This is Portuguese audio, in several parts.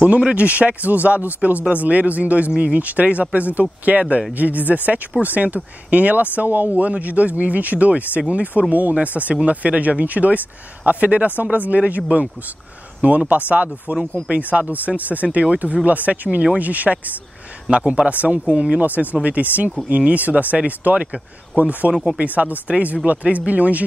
O número de cheques usados pelos brasileiros em 2023 apresentou queda de 17% em relação ao ano de 2022, segundo informou nesta segunda-feira, dia 22, a Federação Brasileira de Bancos. No ano passado, foram compensados 168,7 milhões de cheques. Na comparação com 1995, início da série histórica, quando foram compensados 3,3 bilhões de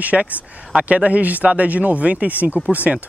cheques, a queda registrada é de 95%.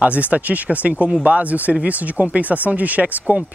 As estatísticas têm como base o Serviço de Compensação de Cheques COMP.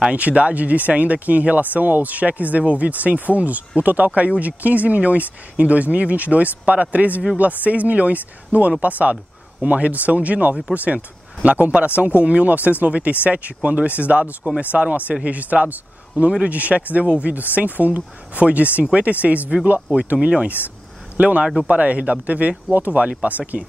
A entidade disse ainda que, em relação aos cheques devolvidos sem fundos, o total caiu de 15 milhões em 2022 para 13,6 milhões no ano passado, uma redução de 9%. Na comparação com 1997, quando esses dados começaram a ser registrados, o número de cheques devolvidos sem fundo foi de 56,8 milhões. Leonardo para a RWTV, o Alto Vale passa aqui.